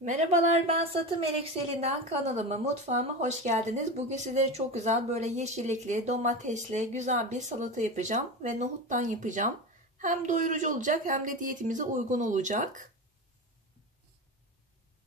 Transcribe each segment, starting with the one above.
Merhabalar ben Satı Melek Selin'den kanalıma mutfağıma hoş geldiniz. Bugün sizlere çok güzel böyle yeşillikli domatesli güzel bir salata yapacağım ve nohuttan yapacağım. Hem doyurucu olacak hem de diyetimize uygun olacak.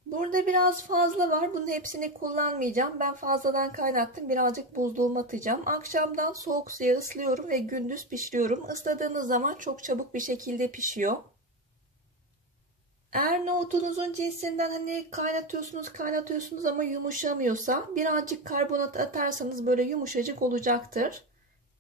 Burada biraz fazla var. Bunun hepsini kullanmayacağım. Ben fazladan kaynattım. Birazcık buzluğuma atacağım. Akşamdan soğuk suya ıslıyorum ve gündüz pişiriyorum. Isladığınız zaman çok çabuk bir şekilde pişiyor. Eğer nohutunuzun cinsinden hani kaynatıyorsunuz kaynatıyorsunuz ama yumuşamıyorsa birazcık karbonat atarsanız böyle yumuşacık olacaktır.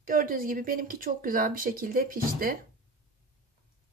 Gördüğünüz gibi benimki çok güzel bir şekilde pişti.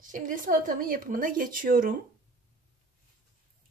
Şimdi salatamın yapımına geçiyorum.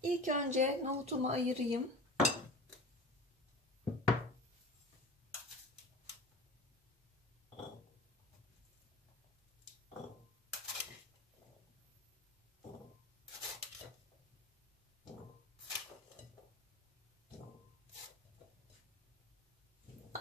İlk önce nohutumu ayırayım.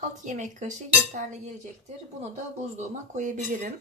Alt yemek kaşığı yeterli gelecektir. Bunu da buzluğuma koyabilirim.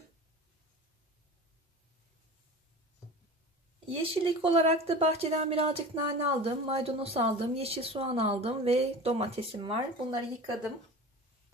Yeşillik olarak da bahçeden birazcık nane aldım, maydanoz aldım, yeşil soğan aldım ve domatesim var. Bunları yıkadım.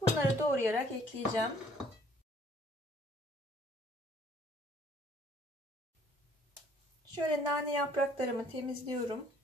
Bunları doğrayarak ekleyeceğim. Şöyle nane yapraklarımı temizliyorum.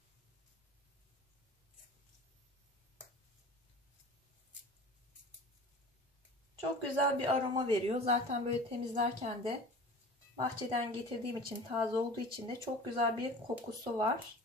Çok güzel bir aroma veriyor. Zaten böyle temizlerken de bahçeden getirdiğim için taze olduğu için de çok güzel bir kokusu var.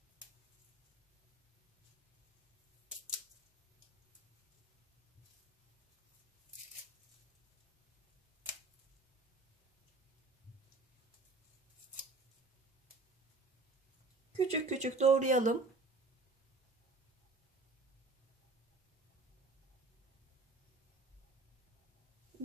Küçük küçük doğrayalım.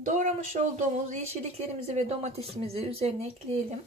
Doğramış olduğumuz yeşilliklerimizi ve domatesimizi üzerine ekleyelim.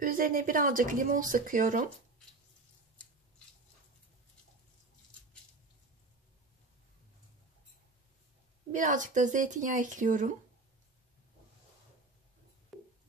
Üzerine birazcık limon sıkıyorum. Birazcık da zeytinyağı ekliyorum.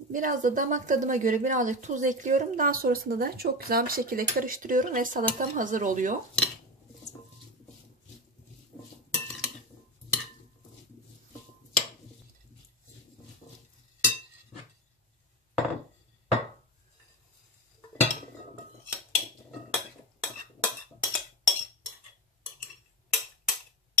Biraz da damak tadıma göre birazcık tuz ekliyorum. Daha sonrasında da çok güzel bir şekilde karıştırıyorum ve salatam hazır oluyor.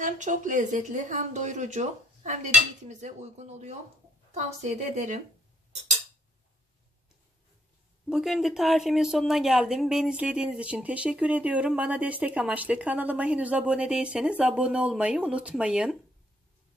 Hem çok lezzetli hem doyurucu hem de diyetimize uygun oluyor. Tavsiye de ederim. Bugün de tarifimin sonuna geldim. Beni izlediğiniz için teşekkür ediyorum. Bana destek amaçlı kanalıma henüz abone değilseniz abone olmayı unutmayın.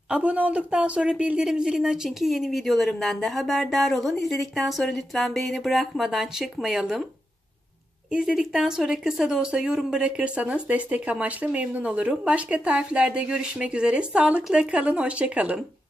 Abone olduktan sonra bildirim zilini açın ki yeni videolarımdan da haberdar olun. İzledikten sonra lütfen beğeni bırakmadan çıkmayalım. İzledikten sonra kısa da olsa yorum bırakırsanız destek amaçlı memnun olurum. Başka tariflerde görüşmek üzere. Sağlıkla kalın, hoşçakalın.